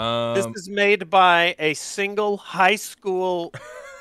Um, This is made by a single high school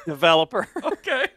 developer. okay.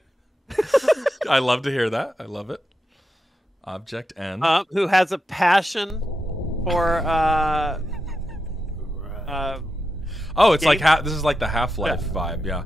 I love to hear that. I love it. Object N. uh, who has a passion for uh, uh, oh, it's like ha- this is like the Half Life vibe. Yeah.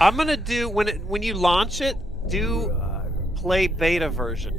I'm gonna do when it when you launch it, do play beta version.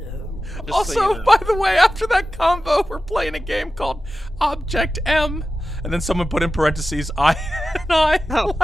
Just so also, you know. by the way, after that combo, we're playing a game called Object M, and then someone put in parentheses I and I. no,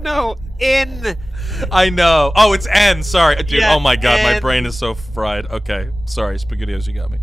no, in I know. Oh, it's N. Sorry, dude. Yeah, oh my god, my brain is so fried. Okay, sorry, Spaghettios, you got me.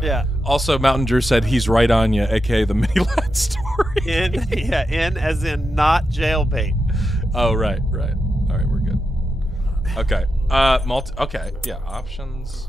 yeah, Also, Mountain Drew said he's right on you, aka the Mini Ladd story. in yeah, in as in not jailbait. Oh, right, right. All right, we're good. Okay. Uh, multi. Okay, yeah. Options.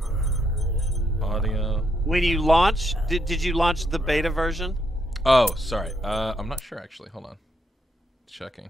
Audio. When you launch, did did you launch the beta version? Oh, sorry. Uh, I'm not sure actually. Hold on. Checking.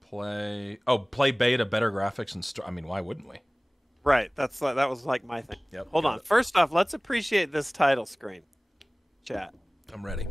Play. Oh, play beta, better graphics and. I mean, why wouldn't we? Right, that's like, that was like my thing. Yep. Hold on. it. First off, let's appreciate this title screen. Chat. I'm ready.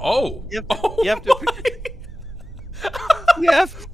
Oh. You have to- oh you have to- You have,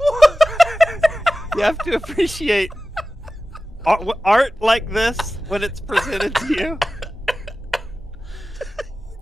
you have to appreciate art, art like this when it's presented to you.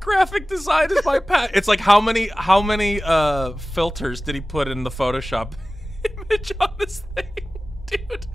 graphic design is my pat. It's like how many how many uh filters did he put in the Photoshop image on this thing, dude?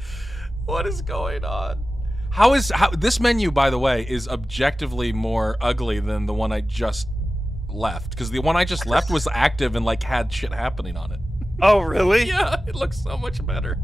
What is going on? How is how this menu by the way is objectively more ugly than the one I just left because the one I just left was active and like had shit happening on it. Oh, really? Yeah, it looks so much better.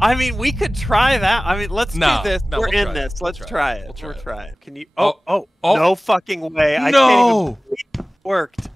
I mean, we could try that. I mean, let's No, do this. no, We're we'll in it. this. We'll Let's try it. We'll try We're it. try it. Can you? Oh, Oh, oh, oh. no fucking way! I can't no, even it worked.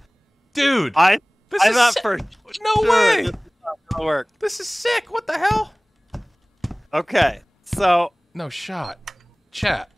dude, I this I is thought sick. for no sure way. this was work. This is sick. What the hell? Okay, so No shot. Chat.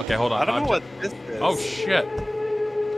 Okay, hold on. I don't know Object- what this is. Oh shit.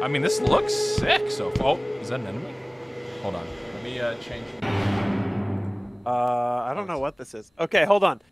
I mean, this looks sick. So, oh, is that an enemy? Hold on. Let me uh, change. Uh, I don't know what this is. Okay, hold on.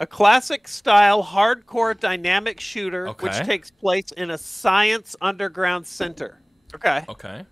A classic style hardcore dynamic shooter which takes place in a science underground center. Okay. Okay.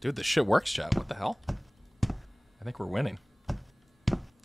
Dude, this shit works, chat. What the hell? I think we're winning.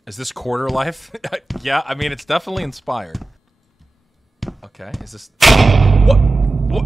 Is this quarter life? yeah, I mean, it's definitely inspired. Okay, is this? What? What?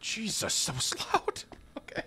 Jesus, that was loud. Okay.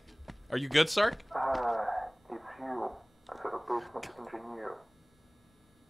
Are you good, Sark? Ah, it's you, the engineer.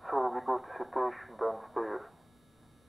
So we got a situation downstairs.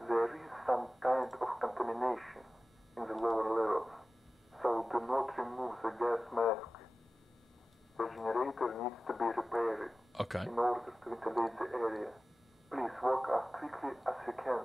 There is some kind of contamination in the lower levels. So do not remove the gas mask. The generator needs to be repaired Okay. in order to ventilate the area. Please walk as quickly as you can.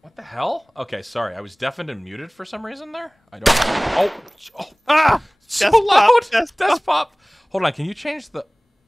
What the hell? Okay, sorry. I was deafened and muted for some reason there. I don't. Oh, oh Ah! so Desktop, loud. desktop. Desktop. Hold on. Can you change the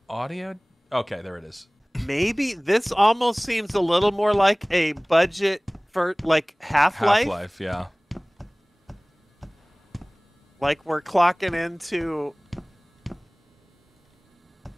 audio? Okay, there it is. Maybe this almost seems a little more like a budget for like Half Life. Half Life. Yeah. Like we're clocking into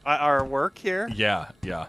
our work here. Yeah. Yeah.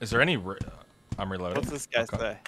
Is there any? Re- I'm reloading. What's this guy okay. say?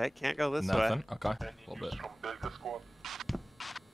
Okay, can't go this way. Nothing. Okay. A little bit. from Delta Squad.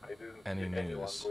I didn't Any news?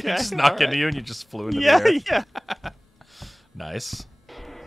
Okay, just knock alright. into you and you just flew into Yeah, the air. yeah. Nice.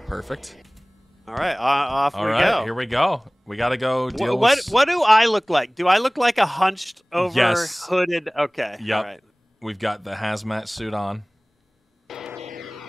Perfect. All right, uh, off All we right, go. here we go. We gotta go deal what with. what do I look like? Do I look like a hunched over Yes. hooded? Okay. Yep. All right. We've got the hazmat suit on.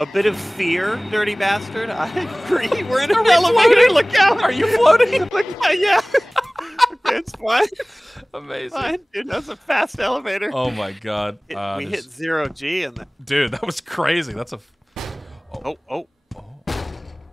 A bit of fear, dirty bastard. I agree. We're in a elevator. floating? Look out. Are you floating? Yeah. it's fine. Amazing. Fine, dude. That's a fast elevator. Oh my god. It- Uh, we hit zero G and the, Dude, that was crazy. That's a. oh oh. Oh,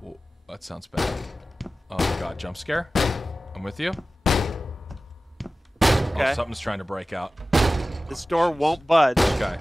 oh, that sounds bad. Oh my god, jump scare. I'm with you. Okay. Oh, something's trying to break out. This door won't budge. Okay.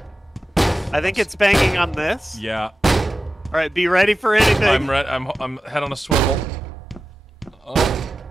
I think it's banging on this. Yeah. All right, be ready for anything. I'm ready. I'm I'm head on a swivel.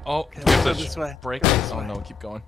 Oh. Oh. Okay, do we have let's go this way. break this Oh way. no, keep going.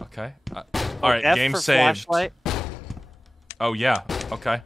Okay. Uh, all right. F game for saved. flashlight. Oh yeah. Okay.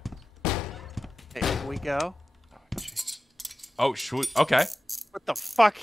Hey, can we go? Jeez. Oh shoot. Okay. What the fuck?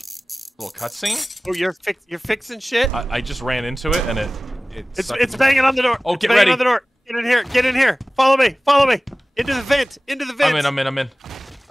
Little cutscene. Oh, you're fix you're fixing shit. I, I just ran into it and it. it it's sucked it's me- banging on the door. Oh, It's get banging ready. on the door. Get in here. Get in here. Follow me. Follow me. Into the vent. Into the vent. I'm in. I'm in. I'm in.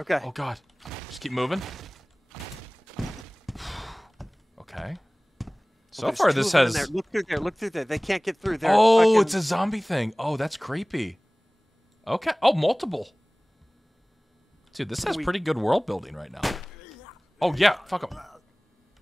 Okay. Oh God. Just keep moving. Okay. So There's far, this them has. there. Look through there. Look through there. They can't get through there. Oh, fucking- it's a zombie thing. Oh, that's creepy. Okay. Oh, multiple. Dude, this has We- pretty good world building right now. Oh yeah. Fuck 'em.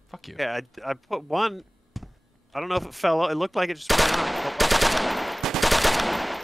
Fuck you. Yeah, I, I put one. I don't know if it fell. out. It looked like it just ran out.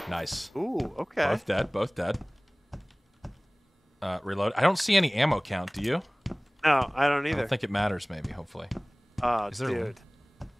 Nice. Ooh, okay. Both dead. Both dead. Uh, reload. I don't see any ammo count. Do you? No, I don't I either. don't think it matters. Maybe. Hopefully. Oh, is there dude. limit?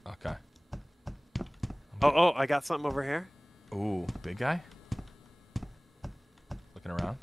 Okay. Oh, oh, I got something over here. Ooh, big guy. Looking around.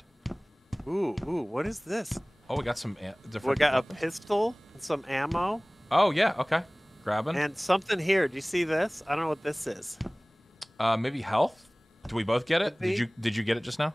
Ooh, ooh, what is this? Oh, we got some different. We got a pistol, and some ammo, Oh yeah. Okay. Grabbing. and something here. Do you see this? I don't know what this is. Uh, maybe health. Do we both get it? Could be. Did you Did you get it just now?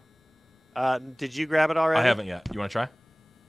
Uh, did you grab it already? I haven't yet. You want to try?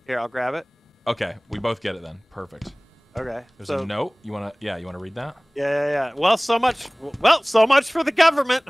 Here, I'll grab it. Okay, we both get it then. Perfect. Okay. There's so, a note. You wanna? Yeah, you wanna read that? Yeah, yeah, yeah. Well, so much. Well, so much for the government.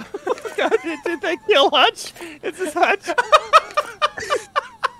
God, did, did they kill Hutch? Is this Hutch?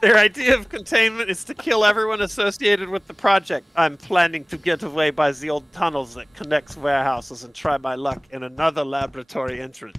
Their idea of containment is to kill everyone associated with the project. I'm planning to get away by the old tunnels that connects warehouses and try my luck in another laboratory entrance.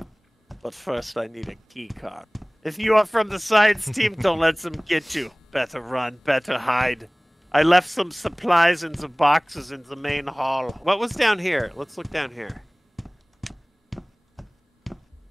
But first, I need a key card. If you are from the science team, don't let them get you. Better run, better hide. I left some supplies in the boxes in the main hall. What was down here? Let's look down here.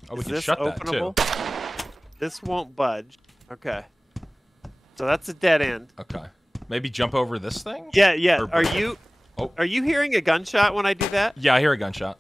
Oh, we Is can this shut that too. This won't budge. Okay. So that's a dead end. Okay. Maybe jump over this thing? Yeah, yeah. Or- Are you Oh. are you hearing a gunshot when I do that? Yeah, I hear a gunshot.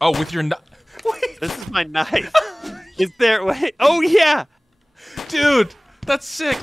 Oh, with your knife. Wait, This is my knife. is there wait oh yeah! dude, that's sick.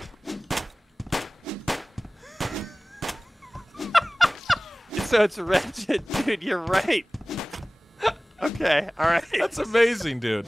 So it's wretched, dude, you're right. Okay, alright. That's amazing, dude.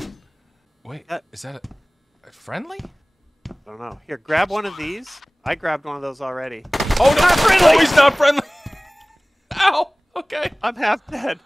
Wait, That- is that a, a friendly? I don't know. Here, grab one of these. I grabbed one of those already. Oh, not friendly. Oh, he's not friendly. Ow. Okay. I'm half dead.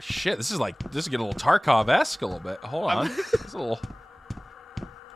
Shit, this is like this is getting a little Tarkov-esque a little bit. Hold on. It's a little.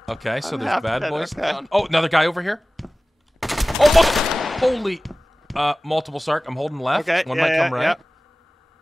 Okay, so I'm there's bad dead, boys okay. down. Oh, another guy over here. Oh, holy! Uh, multiple Sark. I'm holding left. Okay, One yeah, might yeah, come right. yeah.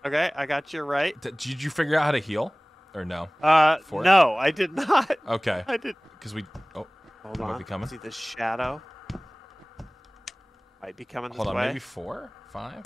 Okay, I got you right. D- Did you figure out how to heal, or no? Uh, For it? no, I did not. Okay, I did. because we. Oh, Hold Might on. be coming. See the shadow. Might be coming hold on. way. Maybe four, five.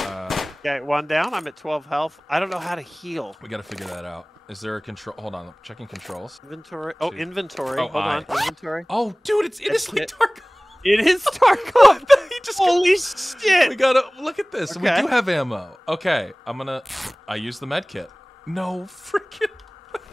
Uh, Okay, one down. I'm at 12 health. I don't know how to heal. we got to figure that out. Is there a control? Hold on. I'm checking controls. Inventory. Oh, Jeez. inventory. Oh, Hold on. Inventory. Oh, dude, it's it it. Tarkov. It is Tarkov. he just Holy shit. We gotta look at this. We do have ammo. Okay, I'm gonna. I use the med kit. No freaking.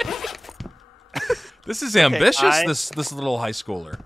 way. this is ambitious. I- This this little high schooler.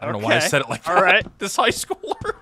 I don't know why I said it like all that. right. This high schooler.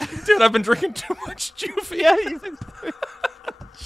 Dude, I've been drinking too much Juvie. Yeah,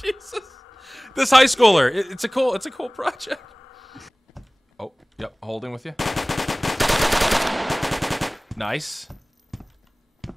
Jesus. This high schooler. It, it's a cool. It's a cool project. Oh, yep. Holding with you. Nice.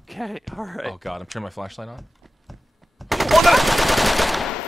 Okay, all right. Oh god, I'm turning my flashlight on. Oh no!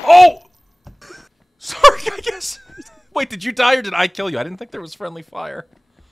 Oh! Sorry, I guess. Wait, did you die or did I kill you? I didn't think there was friendly fire.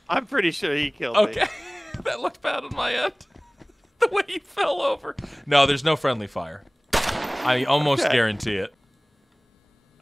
I'm pretty sure he killed me. Okay, that looked bad on my end. The way he fell over. No, there's no friendly fire. I almost Okay. guarantee it.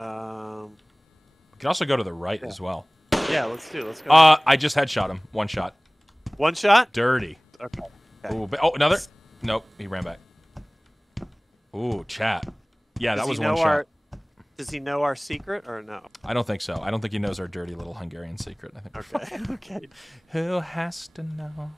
Um, We can also go to the right as well. yeah, let's do. it. Let's go. Uh, I just headshot him. One shot. One shot. Dirty. Okay. Okay. Ooh, oh, another. Nope, he ran back. Ooh, chat. Yeah, Does that was one shot. Our, does he know our secret or no? I don't think so. I don't think he knows our dirty little Hungarian secret. I think. Okay. okay. Who has to know?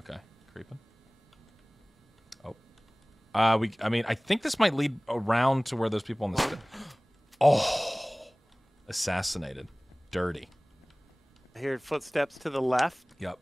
Okay, creeping. Oh, uh, we. I mean, I think this might lead around to where those people on the. Oh, assassinated, dirty. I hear footsteps to the left. Yep.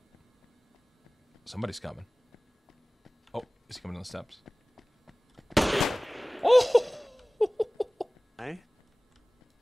Somebody's coming. Oh, is he coming down the steps? Oh. Okay.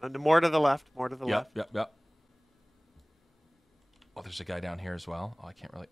And more to the left. More to the Yep, left. yep, yep. Oh, there's a guy down here as well. Oh, I can't really.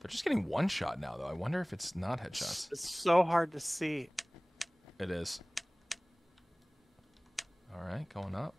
They're just getting one shot now, though. I wonder if it's not headshots. It's so hard to see. It is. All right, going up.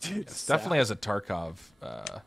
Dude, It definitely has a Tarkov. Uh...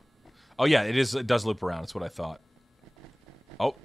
Oh yeah, it is. It does loop around. That's what I thought. Oh,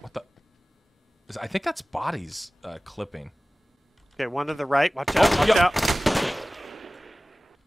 what the? I think that's bodies uh, clipping. Okay, one to the right. Watch out! Oh, watch yeah. out!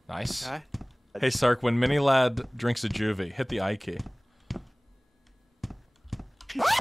Nice. Okay. Hey Sark, when Mini Ladd drinks a juvie, hit the I key.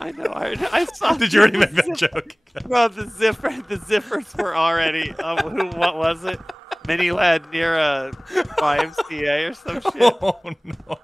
I know. I, I saw. Did you already make that zip- joke? Well, the zipper, the zippers were already. Um, who? What was it? Mini Ladd near uh, a YMCA or some oh, shit. oh no!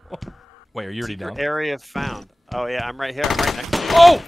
Wait, are you already down? Area found. Oh yeah, I'm right here. I'm right next to you. Oh,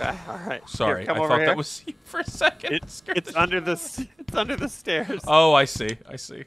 Okay, all right. Sorry. come I thought here. that was you for a second. It- Scared it's under the. It's under the stairs. Oh, I see. I see.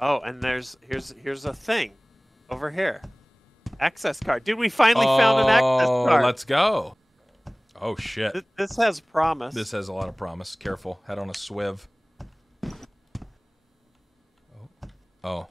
Oh, and there's here's here's a thing, over here. Access card. Dude, we finally found an access Oh, card. Let's go. Oh shit. Th- This has promise. This has a lot of promise. Careful. Head on a swiv. Oh. Oh.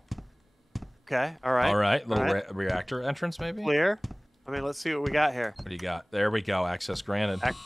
Okay. All right. All right. Little all right. Re- reactor entrance, maybe? Clear. I mean, let's see what we got here. What do you got? There we go. Access granted. Ac-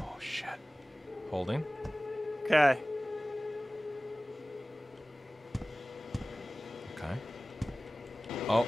oh, shit. Holding. Okay. Okay. Oh.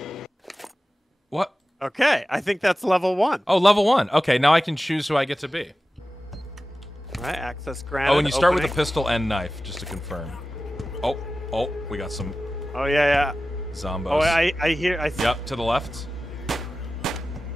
Okay. I think that's level one. Oh, level one. Okay, now I can choose who I get to be. All right. Access granted. Oh, and you start with a pistol and knife, just to confirm. Oh, oh, we got some Oh yeah, yeah. zombos. Oh, I I hear. I. Yep, to the left.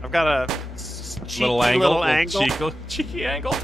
I've got a cheeky little angle, Little angle. Cheeky, cheeky angle.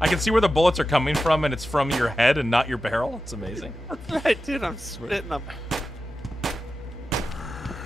I can see where the bullets are coming from, and it's from your head and not your barrel. It's amazing. right, dude. I'm spitting them.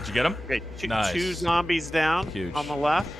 Did you get him? Okay, two, Nice. two zombies down Huge. on the left.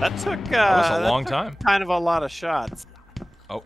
That took. Uh, That was a long time. Kind of a lot of shots. Oh,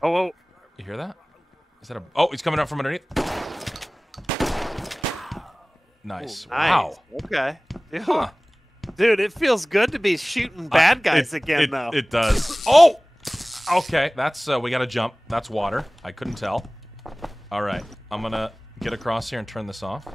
Oh, oh. you hear that? Is that a? Oh, he's coming up from underneath. Nice. Ooh, Wow. Okay. Dude, Huh. dude, it feels good to be shooting bad guys It- again, it, though. It does. Oh. Okay, that's uh, we got to jump. That's water. I couldn't tell. All right, I'm gonna get across here and turn this off.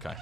Okay.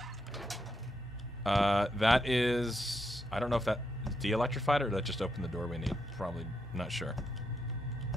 Uh, that is. I don't know if that de-electrified or that just opened the door we need. Probably not sure.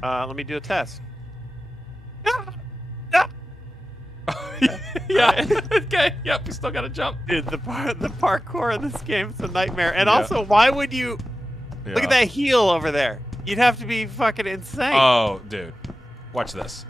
Uh, let me do a test. yeah. okay. Yep. We still gotta jump. Dude, the par- the parkour in this game is a nightmare. And Yeah. also, why would you look at that heel over there? You'd have to be fucking insane. Oh, dude. Watch this.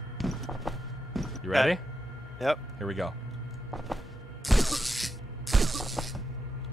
You ready? yep. Here we go.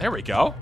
There we go.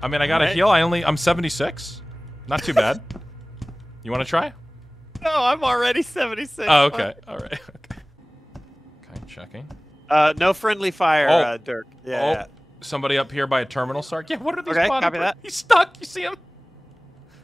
I mean, I got a heal. I only I'm 76. Not too bad. you want to try? No, I'm already 76. Oh, okay. All right. Okay. Okay, checking. Uh, no friendly fire, Oh. uh, Dirk. Yeah. oh, yeah. somebody up here by a terminal Sark. Yeah, what are these Okay, copy that. He's stuck. You see him?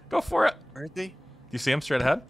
Go for it. Where is he? You see him straight ahead?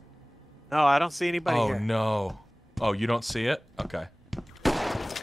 No, I don't see anybody oh here. no. Oh, you don't see it? Okay.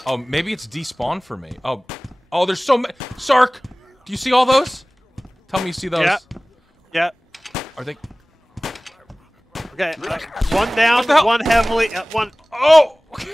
Oh, maybe it's despawn for me. Oh, oh, there's so many. Sark, do you see all those? Tell me you see those. Yeah. Yeah. Are they? Okay. uh, one down, one heavily, uh, one Oh.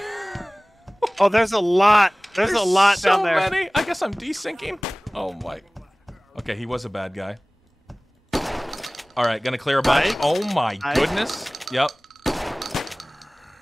Oh, there's a lot. There's, a lot so down there. Many. I guess I'm desyncing. Oh my. Okay, he was a bad guy. All right, gonna clear a bunch. Oh my goodness. Yep.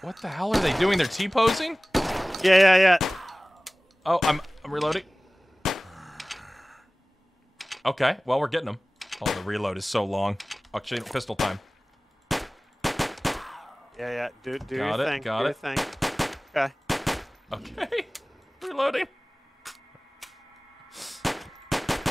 What the hell are they doing? They're T-posing? Yeah, yeah, yeah. Oh, I'm I'm reloading. Okay, well we're getting them. Oh, the reload is so long. Actually, pistol time. Yeah, yeah. Do, do Got your it, thing. got do it. your thing. Okay. Okay, reloading.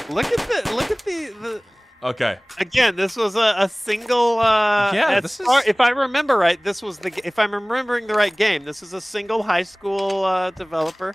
Look at the look at the the Okay. again. This was a, a single. Uh, Yeah, this is- If I remember right, this was the. If I'm remembering the right game, this is a single high school uh, developer.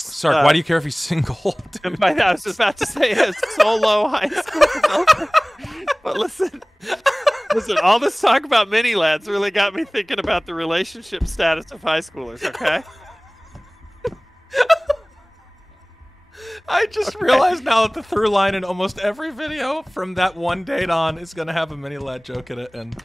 Sark, Uh, why do you care if he's single? And by that, I was just about to say a solo high school but listen, listen. All this talk about Mini Ladds really got me thinking about the relationship status of high schoolers. Okay. I just realized now that the through line in almost every video from that one date on is gonna have a Mini Ladd joke in it, and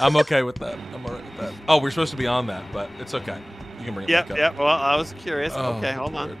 I'm okay with that. I'm alright with that. Oh, we're supposed to be on that, but it's okay. You can bring it Yep. back up. Yep. Well, I was curious. Oh, okay, hold on.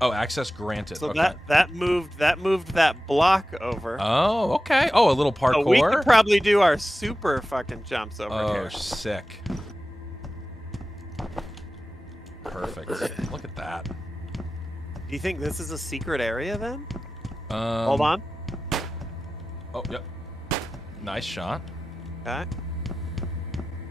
Oh, access granted. So okay. that that moved that moved that block over. Oh, okay. Oh, a little parkour. So we could probably do our super fucking jumps over oh, here. sick. Perfect. Look at that. Do you think this is a secret area then? Um, Hold on. Oh, yep. Nice shot. Okay.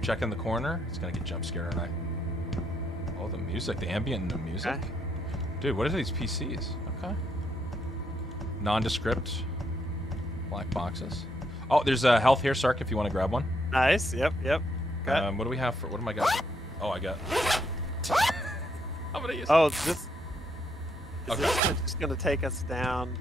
Check in the corner. It's gonna get jump scared, aren't I? Oh, the music, the ambient the music. Okay. Dude, what are these PCs? Okay. Nondescript. Black boxes. Oh, there's a health here, Sark, if you want to grab one. Nice. Yep. Yep. Okay. Um, what do we have for? What am I got? Oh, I got. I'm gonna use. oh, this. Is Okay. this just gonna take us down?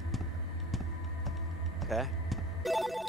Okay.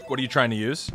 What are you trying to use?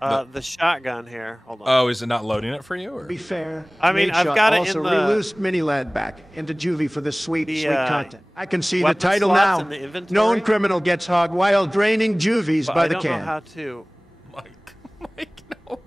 Uh, the shotgun here. Hold on. Oh, is it not loading it for you? Or? Be fair, I mean, I've Nadeshot got it also in the- released Mini Ladd back into Juvie for this sweet, The, sweet uh, content. I can see the title now. in the? Known criminal gets hog while draining Juvies but by I the don't can. know how to. Mike, Mike, no.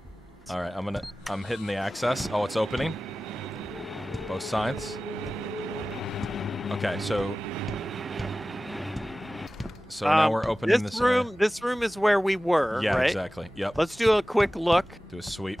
All right, I'm gonna. I'm hitting the access. Oh, it's opening. Both sides. Okay, so. So now Um, we're opening this this room. This room is where we were. Yeah, right? exactly. Yep. Let's do a quick look. do a sweep.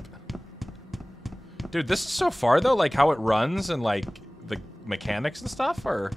Dude, this is so far though, like how it runs and like the mechanics and stuff are.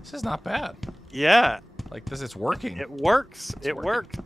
This is not bad. Yeah, Like this, it's working. it works. it working. works.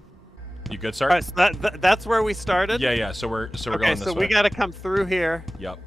You good, sir? right, so that, that that's where we started. Yeah, yeah. So we're so we're Okay, going this so way. we got to come through here, Yep.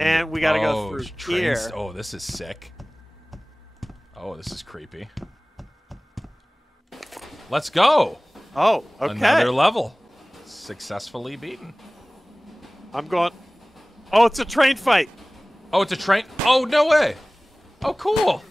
and we got to oh, go through here. Oh, this is sick. Oh, this is creepy. Let's go. Oh, okay. Another level. Successfully beaten. I'm going. Oh, it's a train fight. Oh, it's a train. Oh, no way. Oh, cool.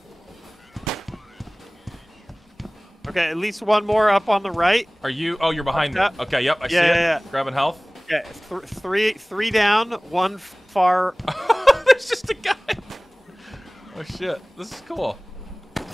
Okay, at least one more up on the right. Are you? Oh, you're behind me. Yeah. Okay, yep, I see Yeah, it. yeah, yeah. Grabbing health. Yeah, th- three three down, one far. There's just a guy. Oh shit, this is cool.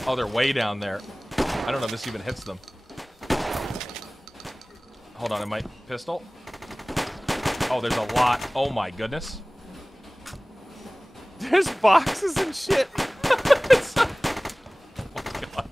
Oh, they're way down there. I don't know if this even hits them. Hold on, I might pistol. Oh, there's a lot. Oh my goodness. There's boxes and shit. oh god.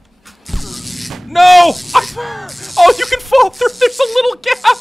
No! I- oh, you can fall through. There's a little gap.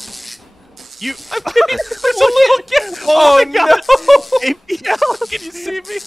You. There's a little gap. Oh, oh my God. no! APL. Can you see me?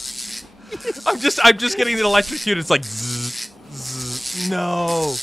I'm just I'm just getting the electrocuted. It's like zzz, zzz. no.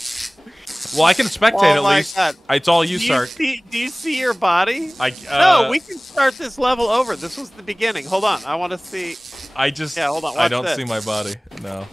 Well, I can spectate Oh at least. God. It's all you, Do you, Sark. see, do you see your body? I uh, no, we can start this level over. This was the beginning. Hold on, I want to see. I just Yeah, hold on, I don't this. see my body. No.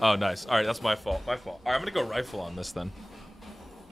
Oh, nice. All right, that's my fault. My fault. All right, I'm gonna go rifle on this then.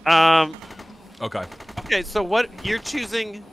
Um. Okay. Okay, so what you're choosing?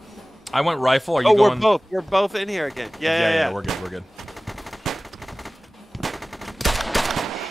I went rifle. Are you Oh, going? we're both. We're both in here again. Yeah, yeah, yeah. We're good. We're good.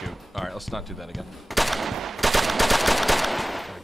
Shoot. All right, let's not do that again.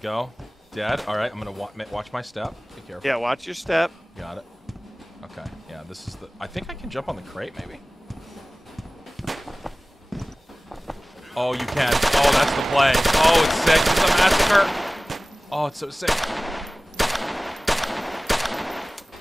Go. Dead. All right, I'm gonna wa watch my step. Be careful. Yeah, watch your step. Got it. Okay. Yeah, this is the. I think I can jump on the crate, maybe. Oh, you can. Oh, that's the play. Oh, it's sick. It's a massacre. Oh, it's so sick.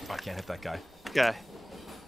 Oh, I can't hit that guy. Okay.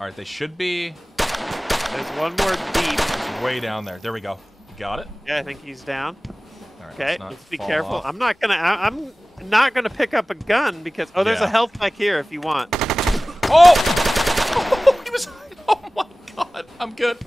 All right, they should be There's one more deep. it's way down there. There we go. You got it. Yeah, I think he's down. All right. Okay, let's not let's be fall careful. off. I'm not gonna. I, I'm not gonna pick up a gun because. Oh, there's Yeah. a health pack here if you want. Oh! oh! He was. Oh my god. I'm good.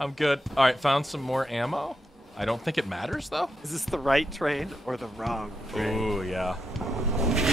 I'm good. All right, found some more ammo. I don't think it matters though. Is this the right train or the wrong train? Ooh, yeah.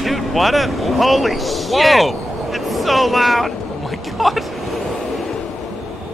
Dude, what a holy shit! Whoa! It's so loud. Oh my god.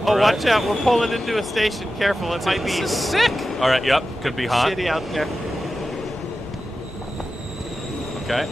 Oh, Alright. watch out! We're pulling into a station. Careful, it might This be is sick. All right. Yep. Could be hot. shitty out there. Okay.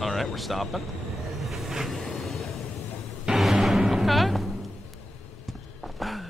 All right. We're stopping. Okay.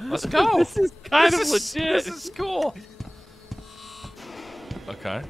Let's go. This is kind This of is- legit. This is cool. Okay.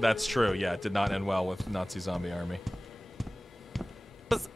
That's true. Yeah, it did not end well with Nazi zombie army.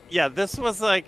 yeah, this was like,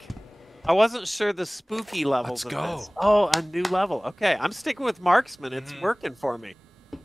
I wasn't sure the spooky levels Let's of go. this. Oh, a new level. Okay, I'm sticking with marksman. It's Mhm. working for me.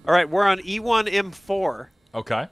All right, we're on E E1M4. Okay.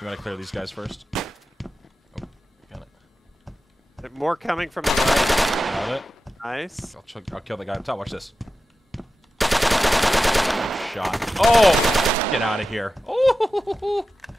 You want to clear these guys first? Oh, got it. More coming from the right. Got it. Nice. I'll, I'll kill the guy up top. Watch this. Shot. Oh! Get out of here. Oh!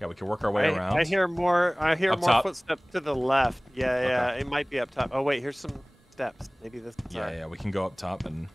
Yeah, we can work our way I, around. I hear more. I hear Up more top? footsteps to the left. Yeah, yeah. Okay. It might be up top. Oh wait, here's some steps. Maybe this. Yeah, sorry. yeah, we can go up top and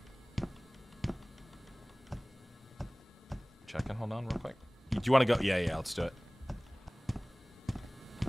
check and hold on real quick. Do you want to go? Yeah, yeah, let's do it.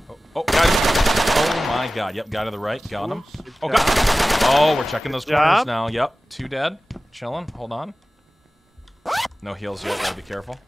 Oh, oh, guy. Oh my God. Yep, guy to the right. Got him. Oh. God. Oh, we're checking those corners now. Yep, two dead. Chilling. Hold on. No heals yet. Gotta be careful.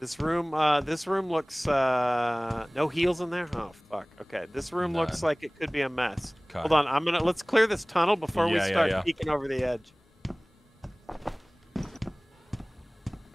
This room. Uh, this room looks. Uh, no heals in there. Oh fuck. Okay. This room looks like it could be a mess. Okay. Hold on. I'm gonna. Let's clear this tunnel before we Yeah, yeah, start yeah. peeking over the edge.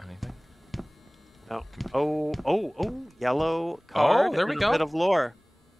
Anything? No. Oh. Oh. Oh. Yellow card. Oh, there we go. A bit of lore.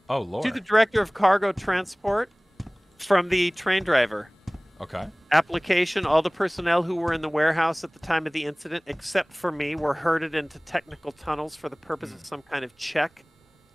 Oh lore. To the director of cargo transport, from the train driver. Okay. Application All the personnel who were in the warehouse at the time of the incident, except for me, were herded into technical tunnels for the purpose Hmm. of some kind of check.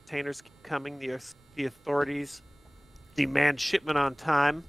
Containers keep coming. The, the authorities demand shipment on time,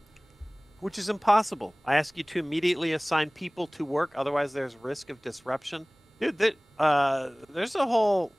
which is impossible. I ask you to immediately assign people to work, otherwise, there's risk of disruption. Dude, that, uh, there's a whole.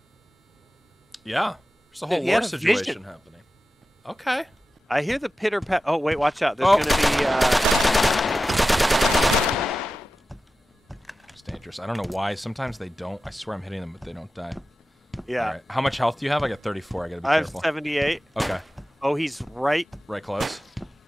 Yeah. There's a whole war a vision. situation happening. Okay. I hear the pitter pat. Oh, wait, watch out. There's Oh. going to be. Uh, dangerous. I don't know why. Sometimes they don't. I swear I'm hitting them, but they don't die. yeah. All right. How much health do you have? I got 34. I gotta be I have 78. Okay. Oh, he's right Right close.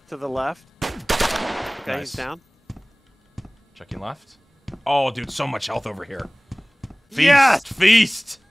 to the left. Okay, Nice. he's down. Checking left. Oh, dude, so much health over here. Feast. Yes! Feast.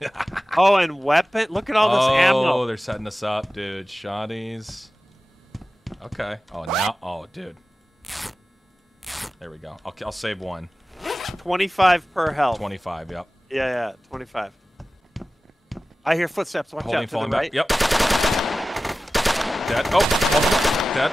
Oh, and weapon. Look at all this oh, ammo. Oh, they're setting us up, dude. Shotties. Okay. Oh, now. Oh, dude. There we go. I'll, I'll save one. 25 per health. 25. Yep. Yeah, yeah, 25. I hear footsteps. Watch Holding, out to the right. back. Yep. Dead. Oh, dead.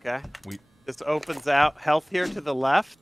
Okay. We. This opens out. Health here to the left.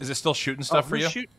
Is it still shooting oh, stuff oh, for you? Shoot?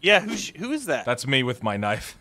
Yeah, who sh- who is that? That's me with my knife.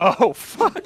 Oh fuck.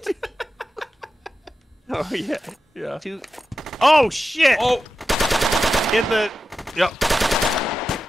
oh yeah. Yeah. Two. Oh shit. Oh. In the Yep.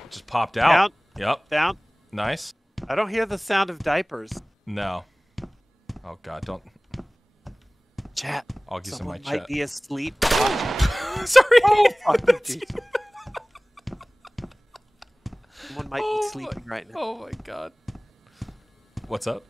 Just popped out. Yep. down. Nice. I don't hear the sound of diapers. No. Oh God, don't. Chat. I'll give some Someone my might be asleep. Sorry. Jesus. Someone might Oh be sleeping right now. Oh my God. What's up?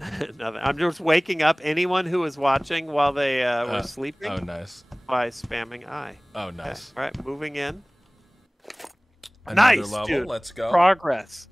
Nothing. I'm just waking up anyone who was watching while they uh, were Uh, sleeping Oh, nice. By spamming I. Oh, Okay. nice. All right, moving in. Another nice, level. dude. Let's go. Progress.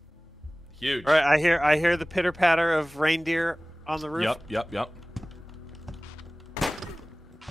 Huge. All right, I hear I hear the pitter patter of reindeer on the roof. Yep. Yep. Yep.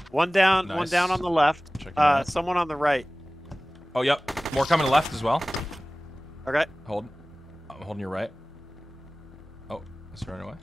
One down, one down on the left. Checking Uh, someone on the right. Oh, yep. More coming to left as well. Okay. Hold. I'm holding your right. Oh, it's running away.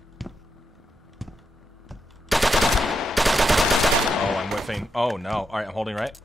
Oh, I'm. Oh no. All right, I'm holding right.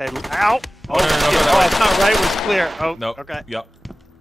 Okay. l- Ow. Oh, no, no, no, shit. go that oh, way. it's not right. Was clear. Oh. No. Okay. Yep.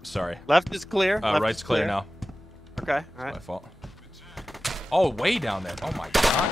Sorry. Left is clear. Uh, left right's is clear now. Okay. All My fault. Oh, way down there. Oh my god.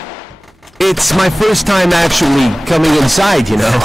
It's my first time actually coming inside, you know.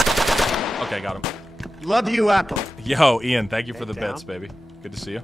Okay, got him. Love you, Apple. Yo, Ian, thank you for the Okay, bits, baby. Good to see you.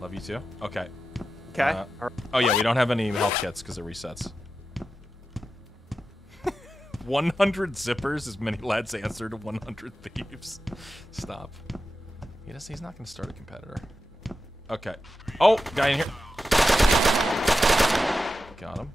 Love you too. Okay. Okay. Uh, Oh yeah, we don't have any health kits because it resets. 100 zippers is Mini Ladd's answer to 100 thieves. Stop. He does, he's not going to start a competitor. Okay. Oh, guy in here. Got him.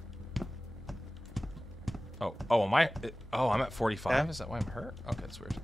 Oh, oh, am I? Oh, I'm at 45. Is that why I'm hurt? Okay, that's weird.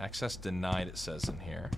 Access denied. It says in here.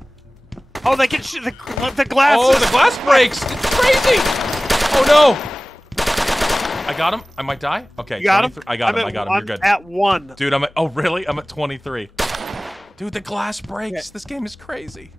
Oh, they can shoot the the glass. Oh, the glass breaks! It's crazy! Oh no! I got him. I might die. Okay, You got him. I got I'm him. I got him. You're good. At one. Dude, I'm at. Oh, really? I'm at 23. Dude, the glass breaks. This game is crazy.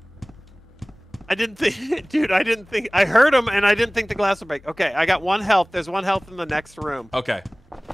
I didn't think, dude. I didn't think. I heard him, and I didn't think the glass would break. Okay, I got one health. There's one health in the next room. Okay,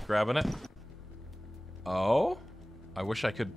grabbing it. Oh, I wish I could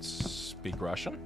speak Russian.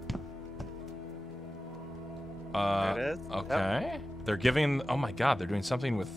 Uh, There it is. Yep. Okay. They're giving. Oh my God, they're doing something with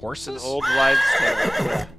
An Horses? old wives' tale.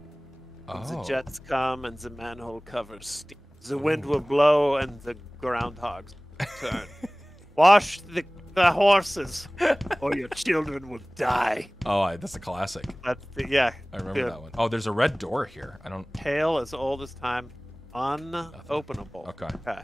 Oh. The jets come and the manhole covers steam. The oh wind will blow and the groundhogs turn. Wash the, the horses, or your children will die. Oh, I, that's a classic. That's the, yeah. I remember the that one. Oh, there's a red door here. I don't. Tale as old as time, unopenable. Okay. Okay.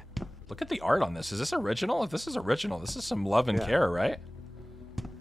Look at the art on this. Is this original? If this is original, this is some love and Yeah. care, right?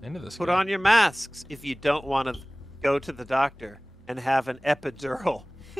Into this. Put game. on your masks if you don't want to go to the doctor and have an epidural.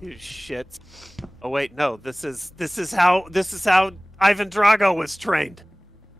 you shits. Oh wait, no. This is this is how this is how Ivan Drago was trained.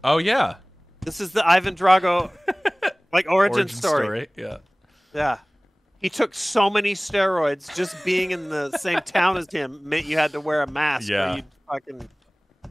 Oh yeah. This is the Ivan Drago like origin, story. Yeah. Yeah. He took so many steroids just being in the same town as him meant you had to wear a mask Yeah. or you'd fucking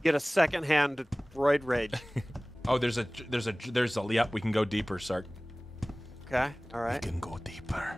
get a secondhand roid rage. Oh, there's a there's a there's a yep. We can go deeper, Sark. Okay. All right. can go deeper.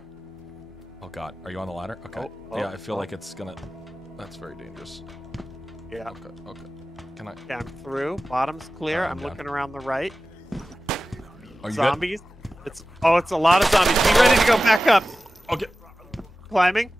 Oh God, are you on the ladder? Oh, okay. Oh, oh, yeah, I feel oh. like it's gonna. That's very dangerous. Yeah. Okay. Okay. Can I? Okay, I'm through. Bottom's clear. Alright, I'm I'm looking around the right. Are you zombies. It's oh, it's a lot of zombies. Be ready to go back up. Okay. Climbing.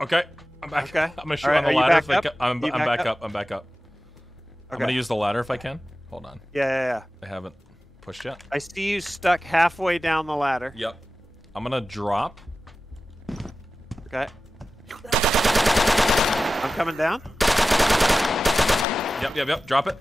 Okay. I'm back. Okay. I'm gonna shoot Alright, on the are you ladder back if I up? can. I'm, You I'm back back up? up? I'm back up. I'm gonna use the ladder if I can. Hold on. Yeah, yeah, yeah. I haven't pushed yet. I see you stuck halfway down the ladder. Yep. I'm gonna drop. Okay. I'm coming down. Yep, yep, yep. Drop it.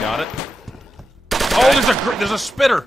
Got it. Oh, there's a gr- there's a spitter.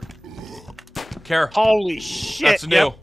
Care. Holy shit! That's new. Yep.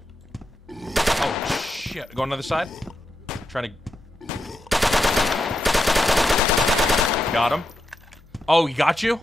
Oh shit. Go on the other side. Trying to. Got him. Oh, he got you?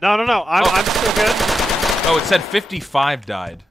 No, no, no. I'm, Oh. I'm still good. Oh, it said 55 died.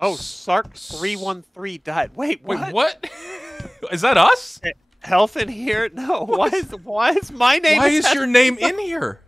Oh, Sark three one three died. Wait, Wait, what? what? is that us? Health in here? No. Why is why is my name? Why is your name in here?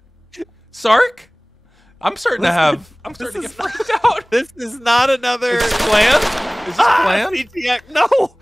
Sark? I'm starting to have. I'm starting to get freaked out. This is not another. Is this clan? Is this Ah, clan? CTX. No.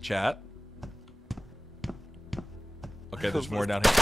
Chat. Okay, there's more down here.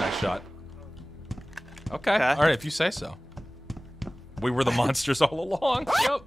Nice shot. Okay. Okay. All right, if you say so. We were the monsters all along. Yep.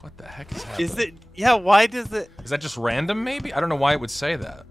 What the heck is happening? Is it? Yeah. Why does it? Is that just random, maybe? I don't know why it would say that.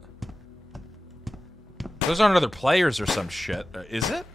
Those aren't other players or some shit. Uh, Is it?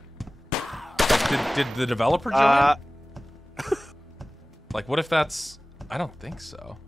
Like, did, did the developer join? Uh, like, what if that's... I don't think so.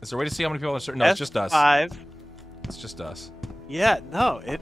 Is there a way to see how many people are... Certain? No, it's just us. Five. It's just us. Yeah. No. It.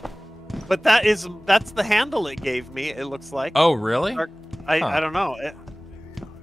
But that is that's the handle it gave me. It looks like. Oh, really? Sark- I, Huh. I don't know. It,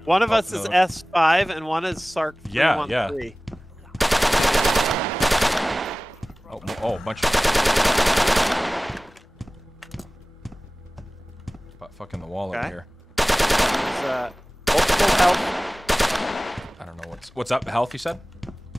one of Oh, us is. S5 and one is Sark Yeah, yeah. Oh, oh, a bunch of... Fu- Fucking the wall over Okay. here. There's, uh, multiple health. I don't know what's... What's up? Health, you said?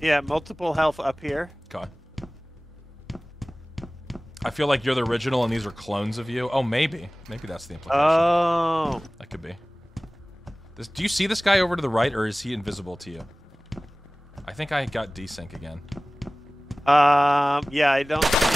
Yeah, multiple health up here. Okay. I feel like you're the original and these are clones of you. Oh, maybe. Maybe that's the implication. Oh. that could be. This, do you see this guy over to the right, or is he invisible to you? I think I got desync again. Um. Yeah, I don't see.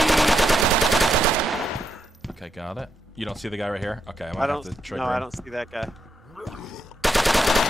Okay, got it. You don't see the guy right here? Okay, I might I don't. have to trigger No, I don't see that guy.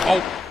Oh!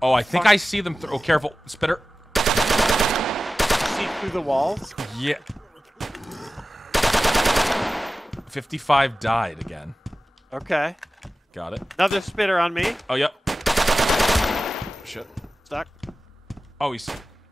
Oh, I think I see them. Th oh, careful. Spitter. Through the walls. Yeah. 55 died again. Okay. Got it. Another spitter on me. Oh, yep. Shit. Stuck. Oh, he's...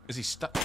Is he stuck?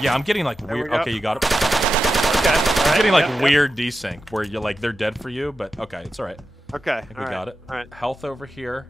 Yeah, I'm getting like we weird... go. Okay, you got it. Okay. I'm getting like weird desync where you're like, they're dead for you, but okay, it's alright. Okay. I think we got it. All right. Health over here.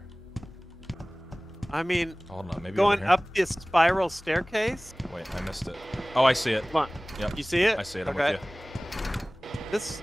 I mean, Hold on, maybe going up this spiral staircase. Wait, I missed it. Oh, I see it. Come on. Yep. You see it? I see it. I'm okay. with you. This.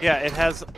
Yeah, it has. It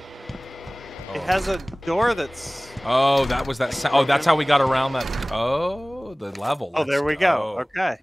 Oh. has a door that's. Oh, that was that. Oh, that's how we got around that. Oh, the level. Oh, there we go. go. Okay.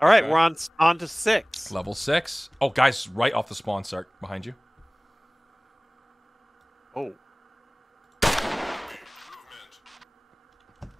All right, Okay. we're on on to six. Level six. Oh, guys, right off the spawn start behind you. Oh.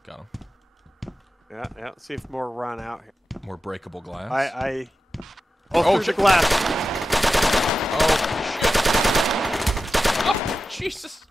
Got him. Yeah, yeah. Let's see if more run out here. More breakable glass. I, I Oh, Oh, shit. glass. Oh shit! Oh Jesus!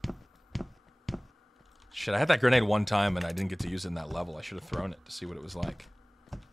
Shit, I had that grenade one time and I didn't get to use it in that level. I should have thrown it to see what it was like.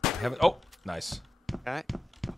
I haven't. Oh, nice. Okay.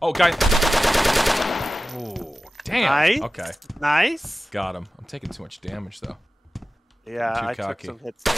Oh, guy. Oh, damn. Nice. Okay, Nice. got him. I'm taking too much damage though. Yeah, I cocky. took some hits there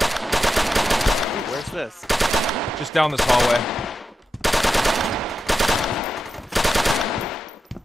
too. Where's this? Just down this hallway.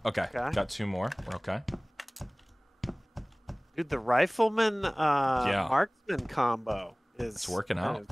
Okay, Okay. got two more. We're okay. Dude, the rifleman uh, Yeah. marksman combo is It's working out.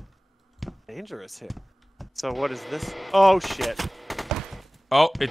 dangerous here. So what is this? Oh shit! Oh, it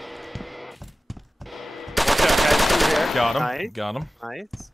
Watch out, guys! Here. got him. Nice, Got him. nice.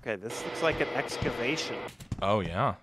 Okay, this looks like an excavation. Oh yeah.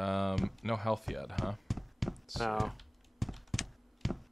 Um, no health yet, huh? Let's see. No.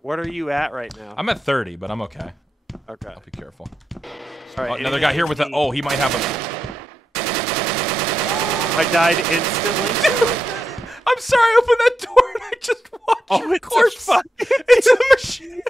What are you at right now? I'm at 30, but I'm okay. okay. I'll be careful. All Oh, another guy here with a. Oh, he might have a. I died instantly. I'm sorry. I opened that door and I just watched oh, your it's corpse. a fuck. It's a machine.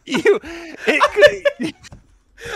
you. It could.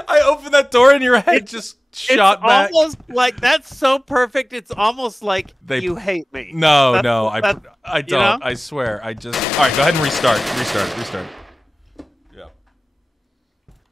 I opened that door and your head It's- just shot it's back. almost like that's so perfect. It's almost like They- you hate me. No, That's- no, I, I don't. know? I swear. I just. All right, go ahead and restart. Restart. Restart. Yep.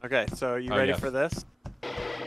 Okay, so are you Oh, ready yeah. for this?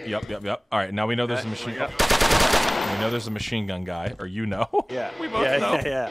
Yep. Yep. Yep. All right. Now we know there's a machine. here we We know there's a machine gun guy, or you know. Yeah. We both yeah, know. Yeah, yeah.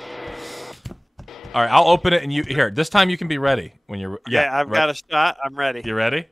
All right. I'll open it and you here. This time you can be ready when you're. Yeah, Yeah. I've got a shot. I'm ready. You ready?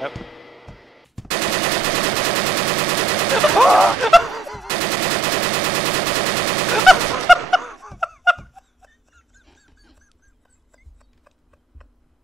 Yep.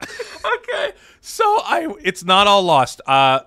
okay. So I it's not all lost. Uh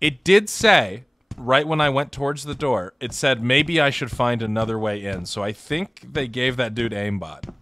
it did say right when I went towards the door, it said maybe I should find another way in. So I think they gave that dude aimbot.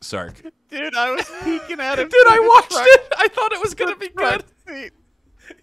Sark. Dude, I was peeking at him. Dude, I watched truck- it. I thought it was gonna be good. seat.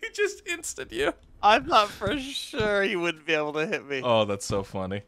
He just instant you. I thought for sure he wouldn't be able to hit me. Oh, that's so funny.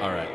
All right.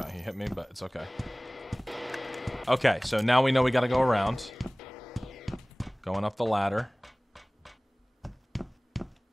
Okay, he hit me, but it's okay. Okay, so now we know we got to go around. Going up the ladder.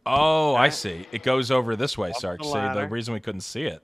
Oh, I see. It goes over this way, Sark. the See, the reason we couldn't see it.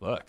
Look,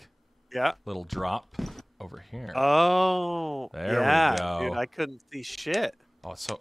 Yeah. little drop over here. Oh. There we go. Dude, I couldn't see shit. Oh, so.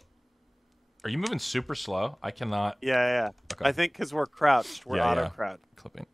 Are you moving super slow? I cannot. Yeah, yeah. Okay. I think because we're crouched, we're Yeah, auto yeah. crouched. clipping.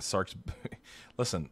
Sark's. Listen,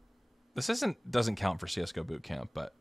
this isn't doesn't count for CS:GO boot camp, but.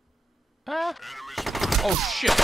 Ah. Oh shit!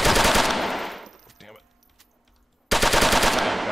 Damn it.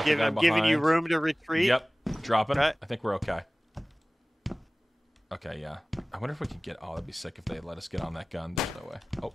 Give, I'm giving you room to retreat. Yep, dropping. Okay. I think we're okay. Okay, yeah. I wonder if we could get. Oh, that'd be sick if they let us get on that gun. There's no way. Oh,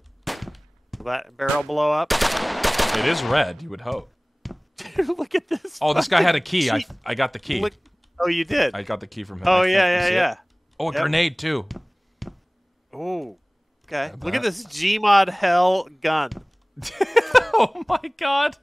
Will that barrel blow up? it is red. You would hope. Dude, look at this. Oh, this guy had a key. I I got the key. Look. Oh, you did. I got the key from him. oh think. yeah, yeah, it? yeah. Oh, a Yep. grenade too. Oh. Okay. Look at about- this Gmod hell gun. oh my god.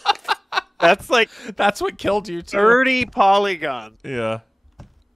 That's like That's what killed you too. 30 polygon. Yeah.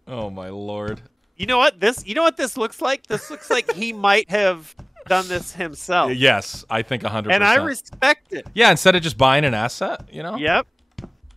Oh my lord. You know what this? You know what this looks like? This looks like he might have done this himself. Yes, I think 100%. And I respect it. yeah, instead of just buying an asset, you know? Yep.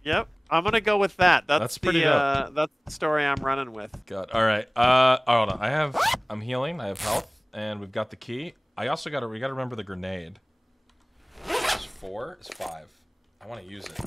Yep. I'm gonna go with that. That's, That's the pretty dope. uh, that's the story I'm running with. God. All right. Uh, hold on. I have. I'm healing. I have health, and we've got the key. I also got to. We got to remember the grenade. It's four. It's five. I want to use it.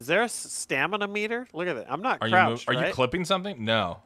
Is there a stamina meter? Look at it. I'm not Are you? Move, crouched, are you clipping something? No.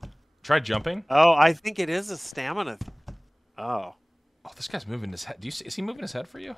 Try jumping. oh, I think it is a stamina. Oh. Oh, this guy's moving his head. Do you see? Is he moving his head for you?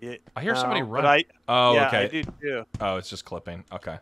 It, I hear somebody no, run. I, Oh, yeah, okay. I do too. Oh, it's just clipping. Okay.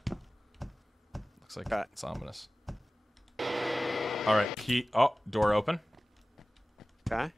Looks like Okay. it's ominous. All right. Key. Oh, door open. Okay.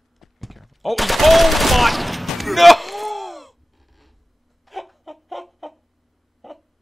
Oh, oh my! No!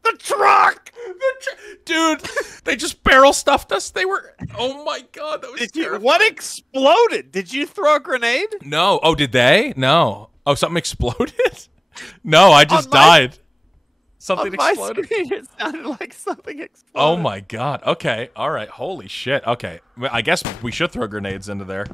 The truck. The tr- Dude, they just barrel stuffed us. They were. Oh my god, that was Did you? What exploded? Did you throw a grenade? No. Oh, did they? No. Oh, something exploded. no, I just my- died. Something On my exploded. screen, it sounded like something oh exploded. Oh my god. Okay. All right. Holy shit. Okay. I guess we should throw grenades into there.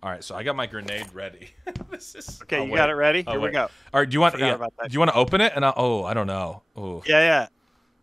All right. So I got my grenade ready. this is. Okay, oh, you wait. got it ready? Oh, Here we go. All right. Do you want? Yeah, do you want to open it? And I, oh, I don't know. Oh. Yeah, yeah.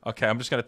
Okay. I'm just gonna.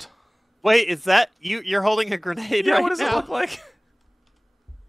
T- Wait, is that you? You're holding a grenade yeah. right what does now? it look like?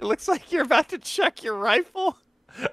It looks like you're about to check your rifle.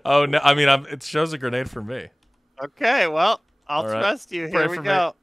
Oh no. I mean, I'm, it shows a grenade for me. Okay, well, I'll All right. trust you. Pray Here we for me. go.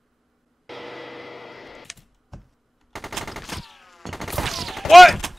What?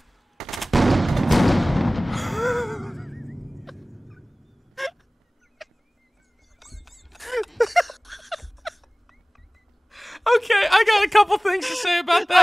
okay, I got a couple things to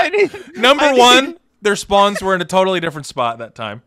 say about. Number I need- one, their spawns were in a totally different spot that time.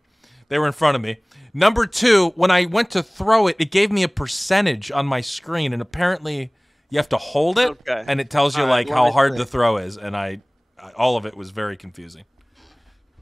They were in front of me. Number two, when I went to throw it, it gave me a percentage on my screen, and apparently you have to hold it, Okay. and it tells you All right, like let how hard see. the throw is, and I, I, all of it was very confusing.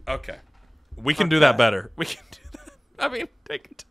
Okay, we can do that better. We can do that. I mean, take it,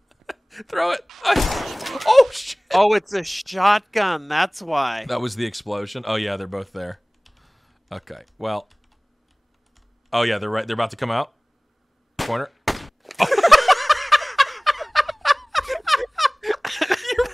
throw it. oh shit! Oh, it's a shotgun. That's why. That was the explosion. Oh yeah, they're both there. Okay. Well. Oh yeah, they're right. They're about to come out. Corner. Your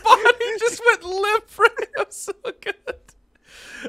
body just went limp for him. So good.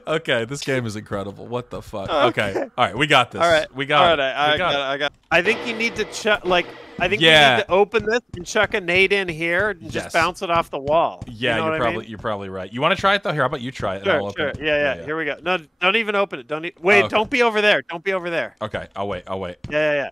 Okay, this game is incredible. What the fuck? Okay. Okay. All right, we got this. All right, We got All it. I, I got got, it. it. I got. I think you need to chuck. Like, I think Yeah. we need to open this and chuck a nade in here and just Yes. bounce it off the wall. Yeah, you know are what I probably mean? you're probably right. You want to try it though? Here, how about you try it? Sure, sure. it. Yeah, yeah, Here we go. No, don't even open it. Don't. E- Wait, okay. don't be over there. Don't be over there. Okay, I'll wait. I'll wait. Yeah, yeah, yeah.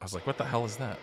I was like, what the hell is that?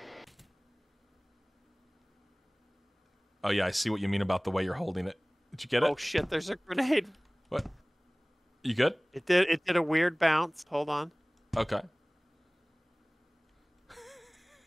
Oh yeah, I see what you mean about the way you're holding it. Did you get it? Oh shit! There's a grenade. What? You good? It did. It did a weird bounce. Hold on. Okay.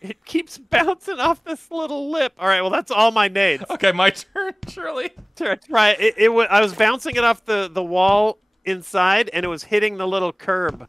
It keeps bouncing off this little lip. All right. Well, that's all my nades. Okay, my turn, Shirley. Try. try it. It, it I was bouncing it off the the wall inside, and it was hitting the little curb.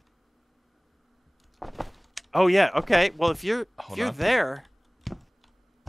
Oh yeah. Okay. Well, if you're Hold if you're on. there,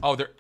Oh, they're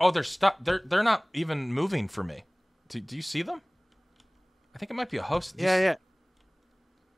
Oh, they're stuck. They're they're not even moving for me. Do, do you see them? I think it might be a host. These- yeah, yeah.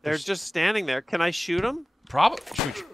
They're There's- just standing there. Can I shoot them? Probably. Shoot.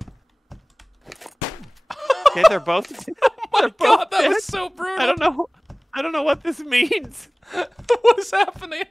Okay, they're both. Oh my They're god, that dead. was so brutal. I don't know. I don't know what this means. what is happening.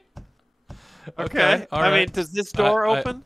Okay. all I mean, does this door I- open?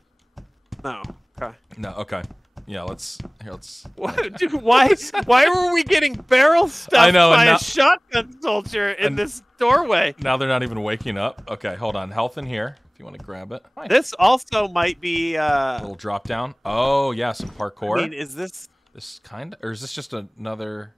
No. Okay. No. Okay. Yeah. Let's. Here. Let's. What, dude, why? Why were we getting barrel stuffed know, by now- a shotgun soldier in this doorway? Now they're not even waking up. Okay. Hold on. Health in here. If you want to grab it. Hi. This also might be. Uh, little drop down. Oh yeah, some parkour. I mean, is this? this kind of, or is this just another?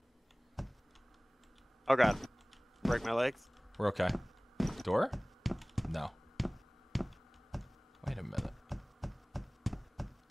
Oh god, break my legs. We're okay. Door? No. Wait a minute.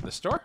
This door?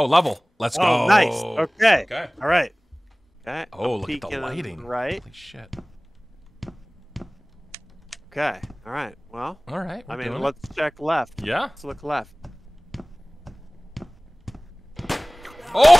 Oh, level. Let's oh, go. Oh, nice. Okay. Okay. All right. Okay. Oh, I'm look at the lighting. Right. Holy shit. Okay. All right. Well, All right. I mean, let's check left. Yeah. Let's look left. Oh!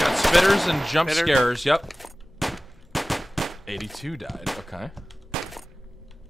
Got spitters and jump Spitter. scares. Yep. 82 died. Okay.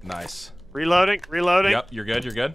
Nice. Reloading. Reloading. Yep. You're good. You're good.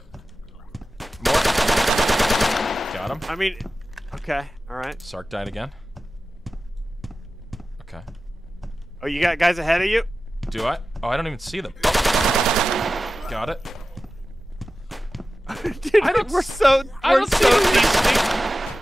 Got him. I mean, okay. All right. Sark died again. Okay. Oh, you got guys ahead of you? Do I? Oh, I don't even see them. Oh. Got it. Dude, I don't we're so we're don't so see you. deep.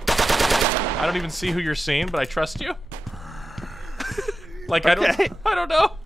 I don't even see who you're seeing, but I trust you. Like I don't. I don't know.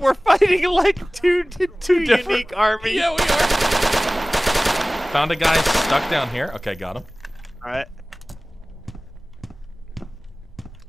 we're fighting like two two different- unique armies. Yeah, we are. Found a guy stuck down here. Okay, got him. All right.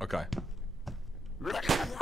Okay.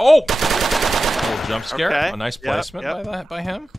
Oh! Little jump scare. Okay. A nice placement yep. by that by him.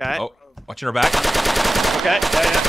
Okay. Oh, watching her back. Okay. Yeah, yeah.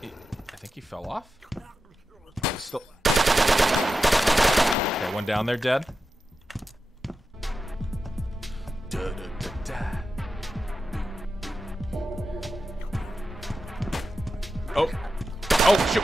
He- I think he fell off. He's still. Okay, one down there, dead. Oh. Oh, shoot.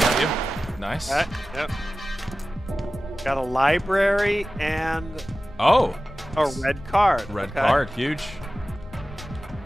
Got you. Nice. Right. Yep. Got a library and Oh, a red card. red okay? card, huge.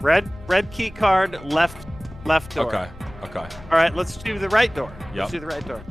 Red red key card. Left left door. Okay, okay. All right. Let's do the right door. Yep. Let's do the right door.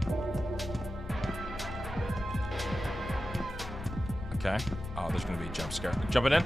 Okay. Oh, there's gonna be a jump scare. Jumping in.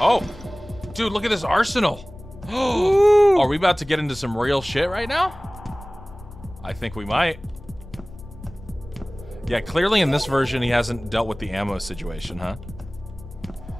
Oh, dude, look at this arsenal. Oh, are we about to get into some real shit right now? I think we might. Yeah, clearly in this version he hasn't dealt with the ammo situation, huh?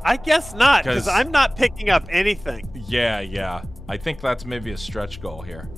I guess not, because I'm not picking up anything. Yeah, yeah. I think that's maybe a stretch goal here.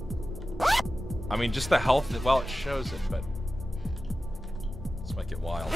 I mean, just the health. Well, it shows it, but this might get wild.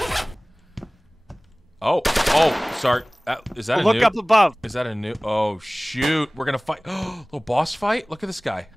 Oh, oh, sorry. That, is that a Look new? up above. Is that a new? Oh shoot, we're gonna fight. Oh, little boss fight. Look at this guy.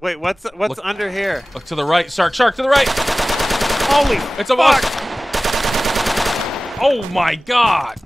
Wait, what's what's Look- under here? Look to the right. Sark, Sark to the right. Holy! It's a boss. Oh my god.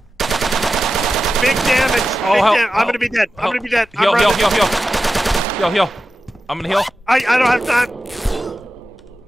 Big damage. Oh, big help, I'm gonna be dead. I'm gonna be dead. I'm Heal, heal, running. heal, heal. Heal, heal. I'm gonna heal. I I don't have time.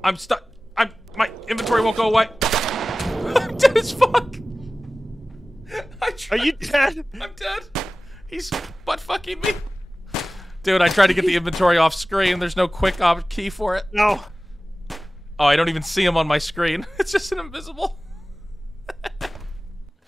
I'm stuck. I'm my inventory won't go away. I'm dead as fuck. I Are you dead? I'm dead. He's butt fucking me. Dude, I tried to get the inventory off screen. There's no quick op key for it. No. Oh, I don't even see him on my screen. It's just an invisible.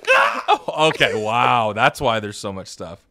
oh, okay. Wow. That's why there's so much stuff.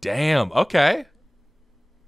Damn. Okay.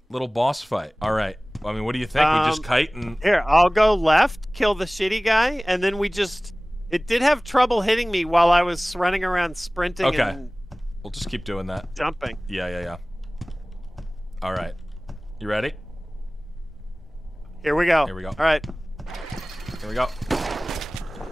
Little boss fight. All right. I mean, what do you think? we just Um, kite and Here, I'll go left, kill the shitty guy, and then we just. It did have trouble hitting me while I was running around sprinting Okay. and we'll just keep doing that. jumping. Yeah, yeah, yeah. All right. You ready? Here we go. Here we go. All right. Here we go.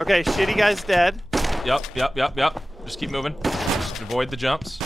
Okay, shitty guy's dead. Yep, yep, yep, yep. Just keep moving. Just avoid the jumps.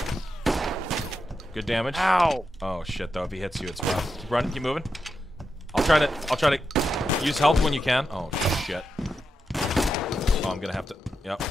Good damage. Ow. Oh shit though, if he hits you it's rough. Keep running, keep moving. I'll try to I'll try to use health when you can. Oh shit. Oh I'm gonna have to Yep.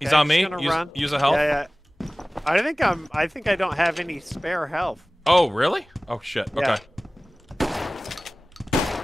He's Okay, on me. Use, run. use a health. Yeah, yeah. I think I'm. I think I don't have any spare health. Oh really? Oh shit. Yeah. Okay.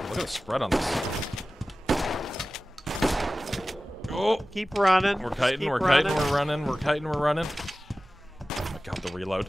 Look at the spread on this. Oh, Keep running. we're kiting, we're running. kiting, we're running, we're kiting, we're running. Oh my god, the reload.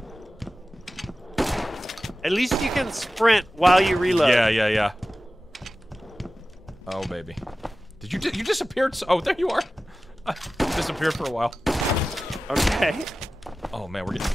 At least you can sprint while you reload. Yeah, yeah, yeah. Oh baby, did you di you disappeared? So oh, there you are. you disappeared for a while. Okay. Oh man, we're getting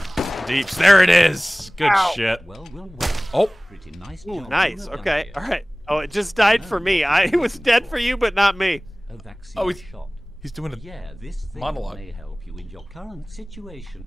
deeps. There it is. Good Ow. shit. Well, well, well. Oh, Pretty nice Ooh, nice. Okay. All right. Oh, it just died for me. I it was dead for you, but not me. A vaccine Oh, he's- shot. he's doing a Yeah, this thing monologue. may help you in your current situation.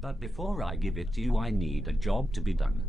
But before I give it to you, I need a job to be done.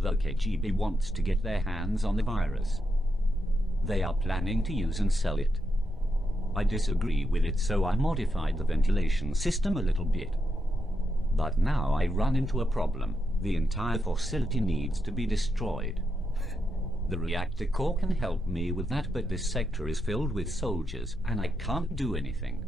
The KGB wants to get their hands on the virus. They are planning to use and sell it. I disagree with it, so I modified the ventilation system a little bit. But now I run into a problem. The entire facility needs to be destroyed. The reactor core can help me with that, but this sector is filled with soldiers, and I can't do anything.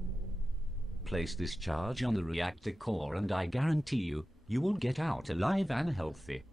Place this charge on the reactor core, and I guarantee you, you will get out alive and healthy.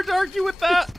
Hard to argue with that.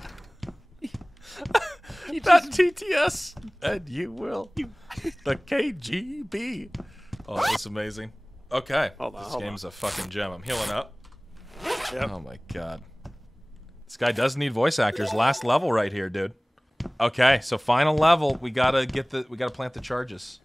that TTS, and you will. the KGB. Oh, that's amazing. Okay. On, this game's a fucking gem. I'm healing up. Yep. Oh my god. This guy does need voice actors. Last level right here, dude. Okay, so final level. We gotta get the. We gotta plant the charges.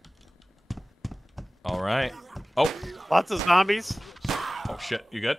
All right. Oh. Lots of zombies. Oh shit. You good?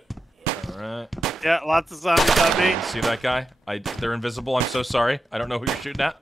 All right. Yeah, lots of zombies on me. See that guy? I. They're invisible. I'm so sorry. I don't know who you're shooting at.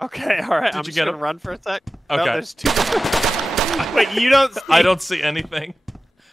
Okay, all right. I'm you just get gonna him? run for a sec. No, Okay. there's two. Wait, you don't. See, I don't see anything.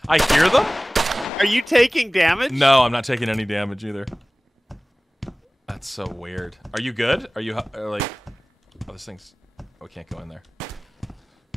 I hear them. Are you taking damage? No, I'm not taking any damage either. That's so weird. Are you good? Are you are uh, like? Oh, this thing's. Oh, we can't go in there.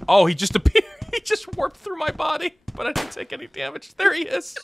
Oh, he just appeared. He just warped through my body, but I didn't take any damage. There he is.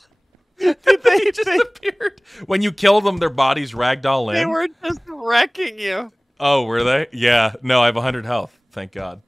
Did they? He just they, appeared. When you kill them, their bodies ragdoll in. they were just wrecking you. Oh, were they? Yeah. No, I have 100 health. Thank God.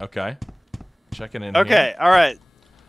Okay. Checking in. here. Okay, all right.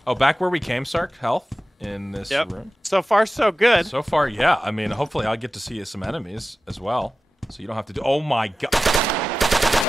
Oh, back where we came, Sark. Health. in this Yep. room. So far, so good. So far, yeah. I mean, hopefully, I'll get to see some enemies as well, so you don't have to do. Oh my god!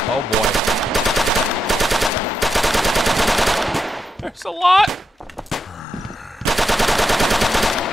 Oh boy! There's a lot.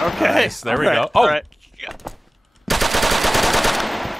Okay. Nice, there we alright, go. Oh. alright.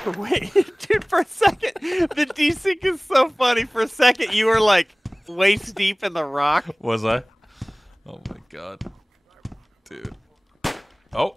Wait, dude, for a second, the desync is so funny. For a second, you were like waist deep in the rock. Was I? Oh my god, dude. Oh,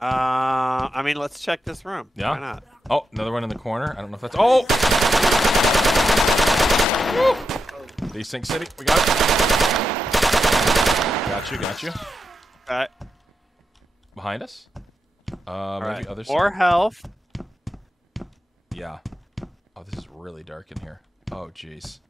Uh, I mean, let's check this room. Yeah. Why not? oh, another one in the corner. I don't know if that's. Oh. Woo. Desync City, we got it. Got you, got you. Alright. Behind us. Uh, maybe right. other More health. Yeah. Oh, this is really dark in here. Oh, jeez.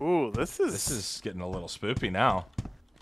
Ooh, this is. This is getting a little spoopy now.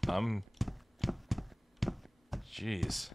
I'm... Um. Jeez.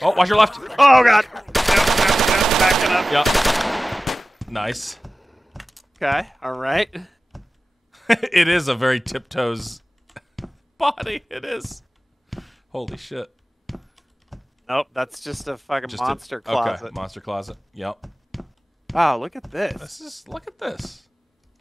Oh, watch your left. Oh god. Nope, Backing up. Yep. Nice. Okay. All right. it is a very tiptoes body. It is. Holy shit. Nope. That's just a fucking Just a- monster closet. Okay, monster closet. Yep. Wow. Look at this. This is. Look at this.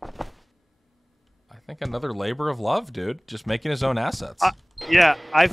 I think another labor of love, dude. Just making his own assets. Uh, Yeah. I.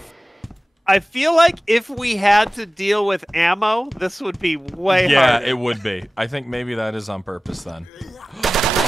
I feel like if we had to deal with ammo, this would be way harder. yeah, harder. it would be. I think maybe that is on purpose then.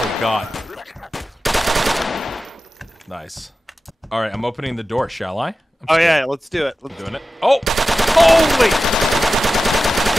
Oh god. Nice. All right, I'm opening the door. Shall I? I'm oh scared. yeah. Let's do it. Let's doing it. Oh, holy!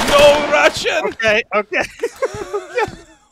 No Russian! Okay. Okay.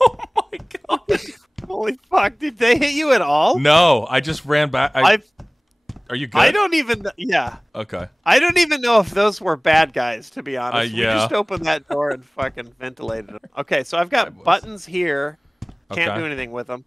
Oh my god! Holy fuck! Did they hit you at all? No, I just ran back. I, I. are you good? I don't even. Yeah. Okay. I don't even know if those were bad guys, to be honest. Uh, We just opened that door and fucking ventilated them. Okay, so I've got buttons here. Can't Okay. do anything with them.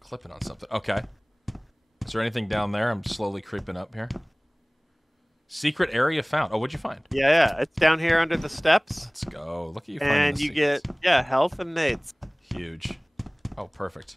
Clipping on something. Okay. Is there anything down there? I'm slowly creeping up here. Secret area found. Oh, what'd you find? Yeah, yeah. It's down here under the steps. Let's go. Look at you And you get, yeah, health and nades. huge. Oh, perfect.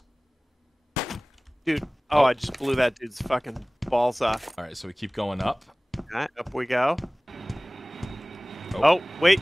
Dude. Oh, Oh. I just blew that dude's fucking balls off. All right, so we keep going up. Alright, up we go. Oh. Oh, wait.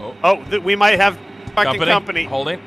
Oh. Oh, th- we might have fucking company. Holding.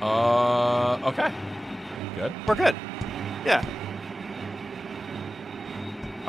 Uh, okay. Good. We're good. Yeah.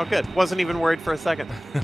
Oh, good. Wasn't even worried for a second.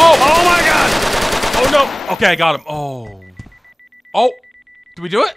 Oh! Oh my god! Oh no! Okay, I got him. Oh. Oh! Did we do it?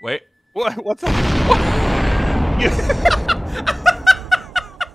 Wait. What, what's up? You,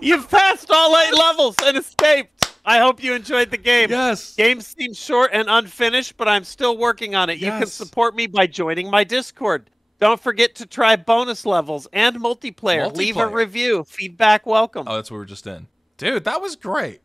You've passed all eight levels and escaped. I hope you enjoyed the game. Yes. Game seems short and unfinished, but I'm still working on it. Yes. You can support me by joining my Discord. Don't forget to try bonus levels and multiplayer. Leave a review. Feedback welcome. Oh, that's what we were just in. Dude, that was great.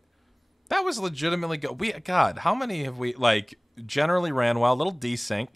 That was legitimately good. We God, how many have we like generally ran well, little desync,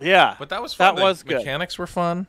yeah, but that was fun. That The was good. Mechanics were fun.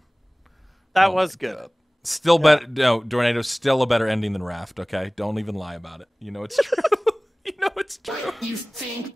that Oh was good. God. Still better. No, Tornado's still a better ending than Raft. Okay, don't even lie about it. You know it's true. you know it's true. You think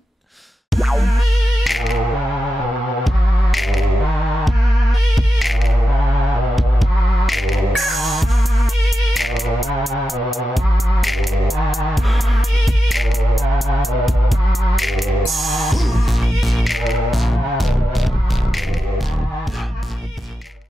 Woo!